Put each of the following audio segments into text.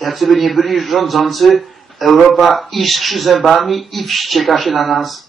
Jacy by nie byli rządzący, Europa iskrzy zębami i wścieka się na nas.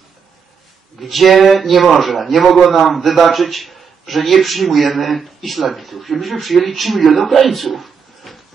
Gdzie nie może, nie mogą nam wybaczyć, że nie przyjmujemy islamitów. Gdybyśmy przyjęli 3 miliony Ukraińców.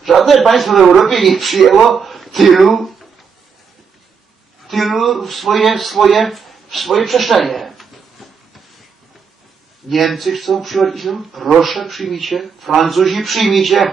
Żadne państwo w Europie nie przyjęło tylu, tylu w swoje, w swoje, w swoje przestrzenie. Niemcy chcą przyjąć islam? Proszę, przyjmijcie. Francuzi, przyjmijcie.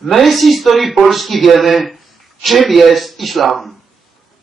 My z historii Polski wiemy, czym jest islam.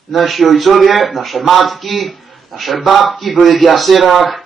Nasi ojcowie, nasze matki, nasze babki były w jasyrach.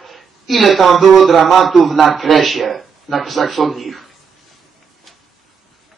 Ile tam było dramatów na kresie, na kresach wschodnich.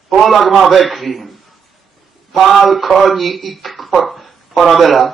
Polak ma we krwi. Pal, koni i parabela.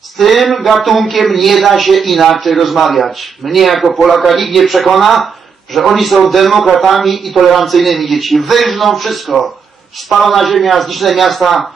Z tym gatunkiem nie da się inaczej rozmawiać. Mnie jako Polaka nikt nie przekona, że oni są demokratami i tolerancyjnymi dzieci. Wyżną wszystko. Spalona ziemia, zniszczone miasta.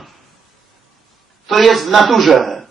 To jest w naturze.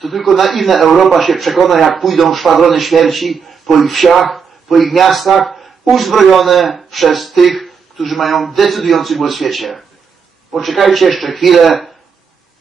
To tylko naiwna Europa się przekona, jak pójdą szwadrony śmierci po ich wsiach, po ich miastach, uzbrojone przez tych, którzy mają decydujący głos w świecie. Poczekajcie jeszcze chwilę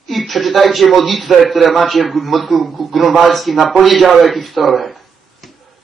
i przeczytajcie modlitwę, które macie w modlitwie grunwaldzkim na poniedziałek i wtorek.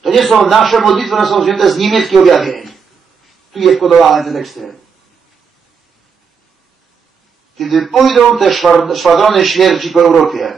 To nie są nasze modlitwy, one są wzięte z niemieckich objawień. Tu jest kodowane te teksty. Kiedy pójdą te szwadrony śmierci po Europie,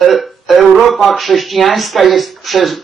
e Europa chrześcijańska jest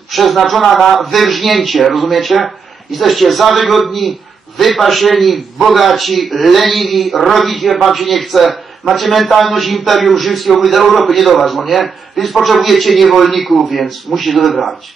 przeznaczona na wyrżnięcie, rozumiecie? Jesteście za wygodni, wypasieni, bogaci, leniwi, robić wam się nie chce, macie mentalność imperium rzymskiego, mówię do Europy, nie do was, no nie? Więc potrzebujecie niewolników, więc musicie to wybrać.